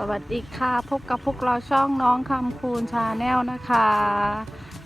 สวัสดีค่ะ พบกับพวกเราช่องน้องคำคูณชาแนลนะคะ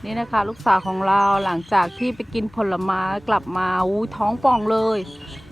นี่นะคะลูกสาวของเราหลังจากที่ไปกินผลไม้กลับมาอู้ท้องป่องเลย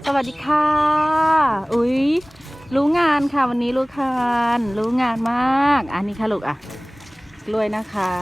สวัสดีค่ะ อุ้ยรู้งานค่ะวันนี้รู้งานรู้งานมาก อันนี้ค่ะลูกอะกล้วยนะคะ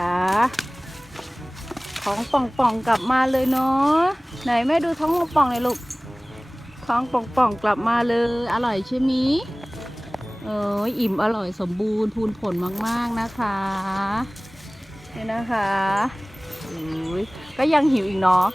ท้องป่องป่องกลับมาเลยเนาะไหนแม่ดูท้องป่องเลยลูกท้องป่องป่องกลับมาเลย อร่อยใช่ไหม เอออิ่มอร่อยสมบูรณ์พูนผลมาก ๆ นะคะนี่นะคะอุ้ยก็ยังหิวอีกเนาะ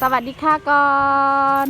สวัสดีค่ะก่อน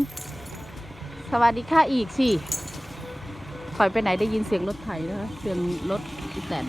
สวัสดีค่ะอีกสิถอยไปไหนได้ยินเสียงรถไถนะคะเสียงรถอีแตน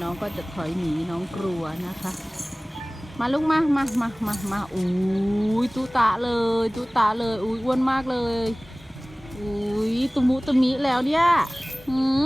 น้องก็จะถอยหนีน้องกลัวนะคะ มาลูกมามามามามาอุ้ยตุตะเลยตุตะเลยอุ้ยอ้วนมากเลยอุ้ยตุมุตุมิแล้วเนี่ย หืม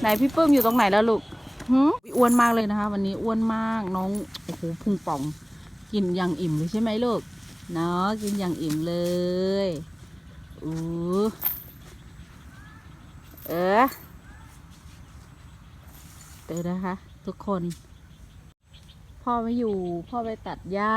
ไหนพี่เปิ้มอยู่ตรงไหนแล้วลูกหืมอ้วนมากเลยนะคะ วันนี้อ้วนมากน้องโอ้โหพุงป่อง กินอย่างอิ่มเลยใช่ไหมลูกเนาะกินอย่างอิ่มเลยอู้เออเตอนะคะ ทุกคน พ่อไม่อยู่ พ่อไปตัดหญ้า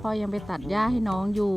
พ่อยังไปตัดหญ้าให้น้องอยู่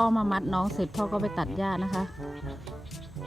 พ่อมามัดน้องเสร็จพ่อก็ไปตัดหญ้านะคะ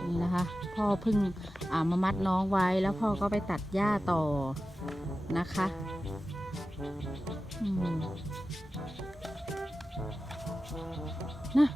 นี่นะคะ พ่อเพิ่งอ่ามามัดน้องไว้แล้วพ่อก็ไปตัดหญ้าต่อนะคะนะ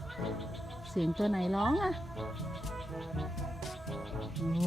เสียงตัวไหนร้องอะ่ะโอ้โห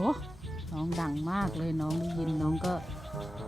น้องดังมากเลยน้องได้ยินน้องก็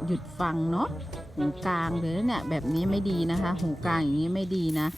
หยุดฟังเนาะหูกลางเลยเนี่ยแบบนี้ไม่ดีนะคะ หูกลางอย่างนี้ไม่ดีนะ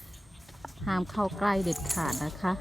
ห้ามเข้าใกล้เด็ดขาดนะคะ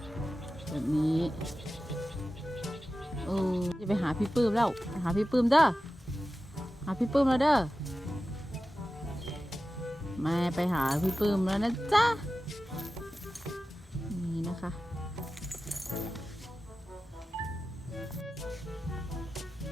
แบบนี้เออจะไปหาพี่ปื้มแล้วหาพี่ปื้มเด้อหาพี่ปื้มแล้วเด้อแม่ไปหาพี่ปื้มแล้วนะจ๊ะนี่นะคะ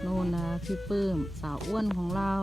นู่นนะพี่ปื้มสาวอ้วนของเรา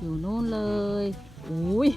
อยู่นู่นเลยอุ้ย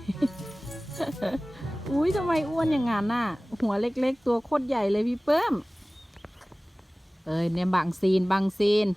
อุ้ยทำไมอ้วนอย่างงั้นน่ะ หัวเล็กๆ ตัวโคตรใหญ่เลยพี่เปิ้ม เอ้ยเนี่ยบังซีนบังซีน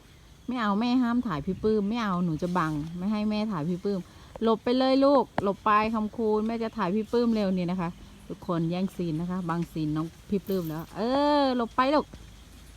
ไม่เอาแม่ห้ามถ่ายพี่ปื้ม ไม่เอาหนูจะบัง ไม่ให้แม่ถ่ายพี่ปื้ม หลบไปเลยลูก หลบไปคำคูณแม่จะถ่ายพี่ปื้มเร็วนี่นะคะ ทุกคนแย่งซีนนะคะ บังซีนน้องพี่ปื้มแล้ว เออ หลบไปลูก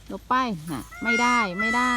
หลบไปน่ะ ไม่ได้ไม่ได้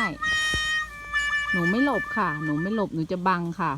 หนูไม่หลบค่ะ หนูไม่หลบหนูจะบังค่ะ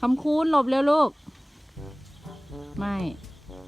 คำคูณหลบเร็วลูก ไม่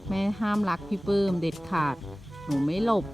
แม่ห้ามรักพี่ปื้มเด็ดขาด หนูไม่หลบ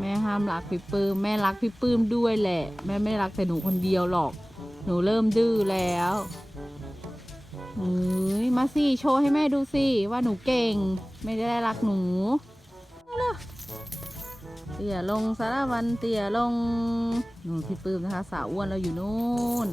แม่ห้ามรักพี่ปื้ม แม่รักพี่ปื้มด้วยแหละ แม่ไม่รักแต่หนูคนเดียวหรอก หนูเริ่มดื้อแล้วเฮ้ยมาสิโชว์ให้แม่ดูสิว่าหนูเก่ง ไม่ได้รักหนูเอาเลยเตี่ยลงสารวันเตี่ยลงหนูพี่ปื้มนะคะ สาวอ้วนเราอยู่นู่น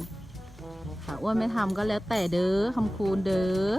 สาวอ้วนไม่ทำก็แล้วแต่เด้อคำคูณเด้อ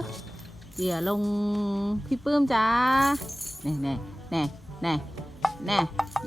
เดี๋ยวลงพี่ปื้มจ้าแน่แน่แน่แน่แน่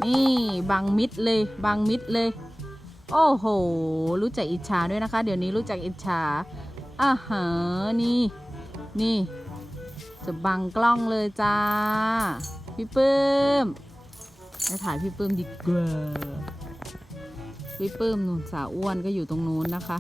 นี่บังมิดเลยบังมิดเลย โอ้โห รู้จักอิจฉาด้วยนะคะ เดี๋ยวนี้รู้จักอิจฉาอ่าฮะนี่นี่จะบังกล้องเลยจ้า พี่ปื้มไปถ่ายพี่ปื้มดีกว่าพี่ปื้มนู่นสาวอ้วนก็อยู่ตรงนู้นนะคะ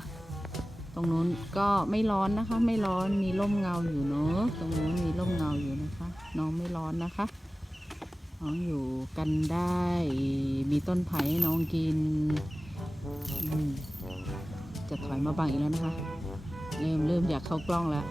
ตรงนู้นก็ไม่ร้อนนะคะ ไม่ร้อนมีร่มเงาอยู่เนอะตรงนู้นมีร่มเงาอยู่นะคะ น้องไม่ร้อนนะคะน้องอยู่กันได้ มีต้นไผ่ให้น้องกินจะถอยมาบังอีกแล้วนะคะ เริ่มเริ่มอยากเข้ากล้องแล้ว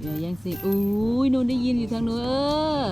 เดี๋ยวยังสิอุ้ยนูนได้ยินอยู่ทางนู้นเออ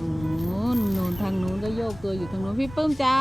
นู้นนูนทางนู้นก็โยกตัวอยู่ทางนู้นพี่ปื้มจ้า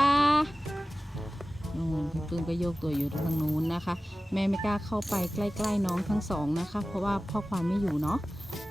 นู่นพี่ปื้มก็โยกตัวอยู่ทางนู้นนะคะ แม่ไม่กล้าเข้าไปใกล้ ๆ น้องทั้งสองนะคะ เพราะว่าพ่อควานไม่อยู่เนาะ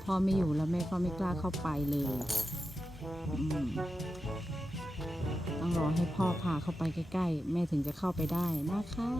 พ่อไม่อยู่แล้วแม่ก็ไม่กล้าเข้าไปเลยต้องรอให้พ่อพาเข้าไปใกล้ๆ แม่ถึงจะเข้าไปได้นะคะ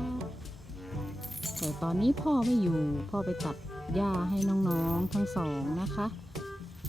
แต่ตอนนี้พ่อไม่อยู่ พ่อไปตัดหญ้าให้น้องๆทั้งสองนะคะ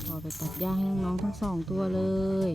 พ่อไปตัดหญ้าให้น้องๆทั้งสองตัวเลย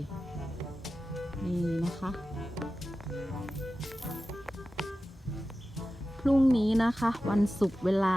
นี่นะคะ พรุ่งนี้นะคะ วันศุกร์เวลา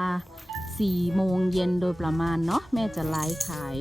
4 โมงเย็นโดยประมาณเนาะแม่จะไลฟ์ขาย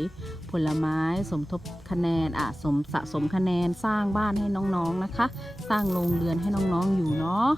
ผลไม้สมทบคะแนนอะสมสะสมคะแนนสร้างบ้านให้น้องๆนะคะ สร้างโรงเรือนให้น้องๆอยู่เนาะ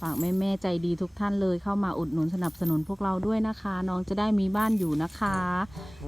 ฝากแม่ๆใจดีทุกท่านเลยเข้ามาอุดหนุนสนับสนุนพวกเราด้วยนะคะ น้องจะได้มีบ้านอยู่นะคะ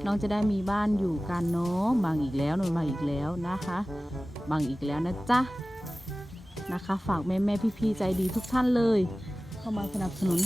น้องจะได้มีบ้านอยู่กันเนาะบางอีกแล้วหนูบางอีกแล้วนะคะ บางอีกแล้วนะจ๊ะนะคะ ฝากแม่ๆพี่ๆใจดีทุกท่านเลย เข้ามาสนับสนุน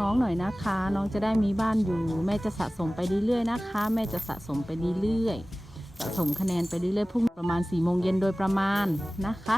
น้องๆหน่อยนะคะ น้องจะได้มีบ้านอยู่ แม่จะสะสมไปเรื่อยๆนะคะ แม่จะสะสมไปเรื่อยๆสะสมคะแนนไปเรื่อยๆพรุ่งประมาณ4ี่โมงเย็นโดยประมาณนะคะ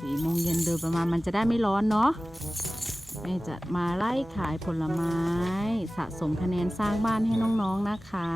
สี่โมงเย็นโดยประมาณมันจะได้ไม่ร้อนเนาะแม่จะมาไล่ขายผลไม้ สะสมคะแนนสร้างบ้านให้น้องๆนะคะ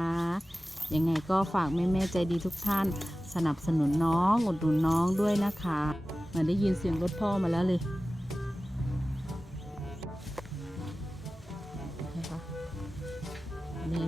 ยังไงก็ฝากแม่ๆใจดีทุกท่าน สนับสนุนน้องอุดหนุนน้องด้วยนะคะเหมือนได้ยินเสียงรถพ่อมาแล้วเลย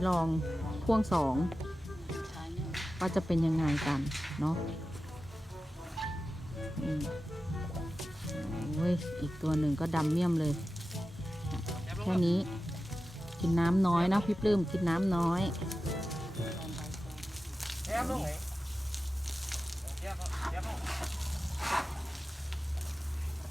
ลองพ่วงสองว่าจะเป็นยังไงกันเนาะโอ้ยอีกตัวหนึ่งก็ดำเมี่ยมเลย แค่นี้กินน้ำน้อยนะพี่ปลื้มกินน้ำน้อย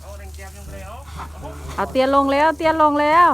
เอาแดงแก้มยังไงเอาเอาเตียนลงแล้วเตียนลงแล้ว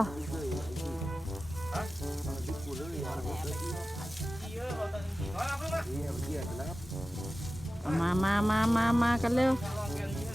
มมามามามามามากันเร็วลองแกนี้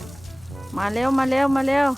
มาเร็ว มาเร็ว มาเร็ว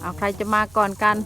เอาใครจะมาก่อนกัน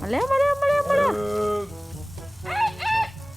มาเร็ว มาเร็ว มาเร็ว มาเร็ว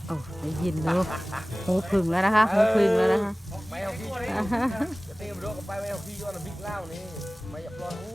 โอ้ได้ยินแล้วหูพึ่งแล้วนะคะหูพึ่งแล้วนะคะไม่เอาพี่จะเตะมรถกับไปไม่เอาพี่ย้อนบิ๊กเล่านี่ไม่อยากรอหู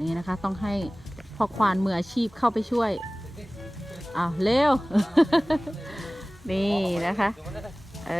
นี่นะคะต้องให้พ่อควานมืออาชีพเข้าไปช่วยอ้าวเร็ว นี่นะคะ เอ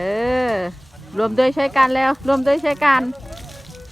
อ รวมด้วยช่วยกันแล้ว รวมด้วยช่วยกัน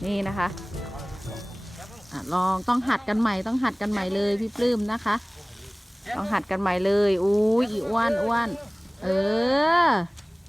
นี่นะคะอะลองต้องหัดกันใหม่ต้องหัดกันใหม่เลยพี่ปลื้มนะคะ ต้องหัดกันใหม่เลยอุ้ยอีอ้วนอ้วนเออ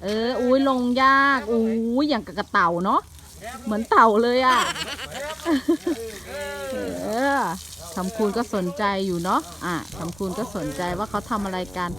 เอออุ้ยลงยากอุ้ยอย่างกับกระเต่าเนาะเหมือนเต่าเลยอะ่ะ ออคำคูณก็สนใจอยู่เนาะอะคำคูณก็สนใจว่าเขาทำอะไรกัน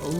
โอ้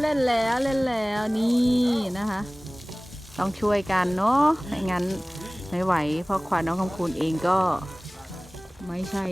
เล่นแล้วเล่นแล้วนี่นะคะ ต้องช่วยกันเนาะไม่งั้นไม่ไหว เพราะควานน้องคำคูณเองก็ไม่ใช่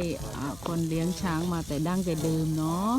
คนเลี้ยงช้างมาแต่ดั้งแต่เดิมเนาะ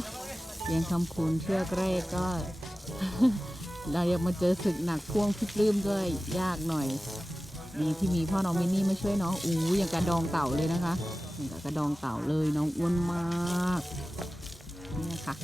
เลี้ยงคำคูณเชือกแรกก็เรายังมาเจอศึกหนักพ่วงพี่ปลื้มด้วยยากหน่อย ดีที่มีพ่อน้องมินนี่มาช่วยน้องอู้อย่างกระดองเต่าเลยนะคะอย่างกระดองเต่าเลยน้องอ้วนมากนี่นะคะ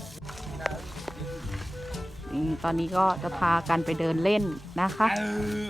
ตอนนี้ก็จะพากันไปเดินเล่นนะคะ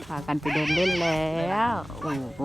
พากันไปเดินเล่นแล้วโอ้โห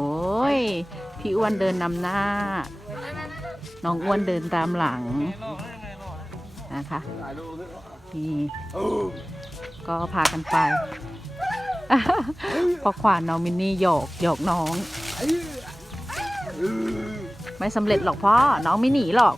พี่อ้วนเดินนำหน้า น้องอ้วนเดินตามหลังนะคะนี่ก็พากันไป พอขวานน้องมินนี่หยอกหยอกน้อง ไม่สำเร็จหรอกพ่อ น้องไม่หนีหรอก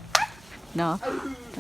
เนาะ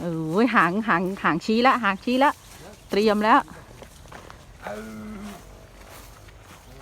เออหางหางหางชี้ละหางชี้ละเตรียมแล้ว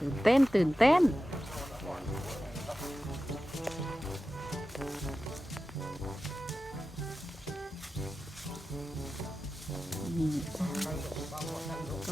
ตื่นเต้นตื่นเต้น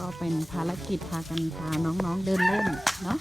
ก็เป็นภารกิจพากันพาน้องๆเดินเล่นเนาะ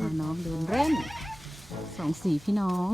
พาน้องเดินเล่นสองสี่พี่น้อง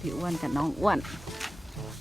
พี่อ้วนกับน้องอ้วน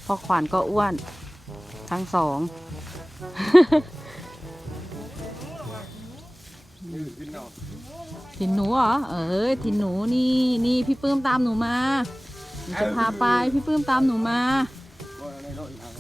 พ่อควานก็อ้วน ทั้งสองถิ่นหนูเหรอเอ้ยถิ่นหนูนี่นี่พี่ปื้มตามหนูมาหนูจะพาไปพี่ปื้มตามหนูมา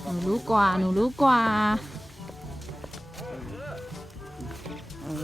หนูรู้กว่าหนูรู้กว่า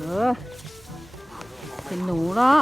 ออเป็นหนูเหรอ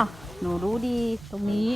หนูรู้ดีตรงนี้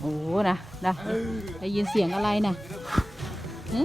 โอ้นะนะได้ยินเสียงอะไรนะหึ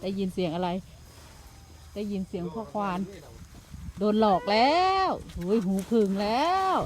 ได้ยินเสียงอะไร ได้ยินเสียงพ่อควาน โดนหลอกแล้วอุ้ยหูพึ่งแล้ว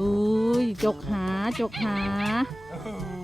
อุ้ยจกหาจกหา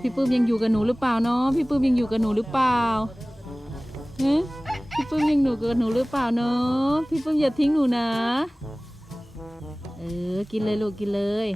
พี่ปื้มยังอยู่กับหนูหรือเปล่าเนาะพี่ปื้มยังอยู่กับหนูหรือเปล่าฮะพี่ปื้มยังอยู่กับหนูหรือเปล่าเนาะพี่ปื้มอย่าทิ้งหนูนะเออกินเลยลูกกินเลย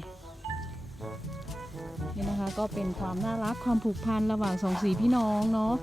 นี่นะคะก็เป็นความน่ารักความผูกพันระหว่างสองสีพี่น้องเนาะ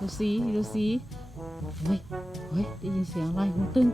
ดูสิดูสิเฮ้ยเฮ้ยได้ยินเสียงอะไรหูตึง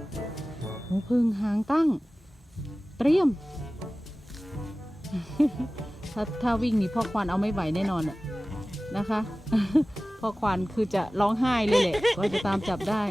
หูพึ่งหางตั้ง เตรียม ถ้าถ้าวิ่งหนี่พ่อควานเอาไม่ไหวแน่นอนอะนะคะ พ่อควานคือจะร้องไห้เลยแหละก็จะตามจับได้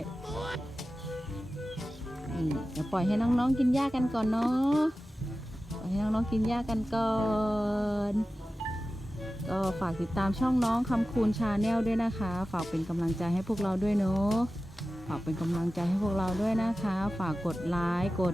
อืมเดี๋ยวปล่อยให้น้องๆกินหญ้ากันก่อนเนาะปล่อยให้น้องๆกินหญ้ากันก่อน ก็ฝากติดตามช่องน้องคำคูณชาแนลด้วยนะคะ ฝากเป็นกำลังใจให้พวกเราด้วยเนาะฝากเป็นกำลังใจให้พวกเราด้วยนะคะ ฝากกดไลค์กด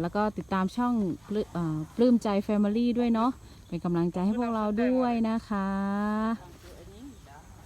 แล้วก็ติดตามช่องปลื้มอ่าปลื้มใจ Family ด้วยเนาะเป็นกำลังใจให้พวกเราด้วยนะคะ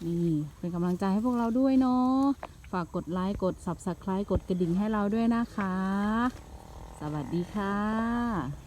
นี่เป็นกำลังใจให้พวกเราด้วยเนาะฝากกดไลค์กด Subscribe กดกระดิ่งให้เราด้วยนะคะ สวัสดีค่ะ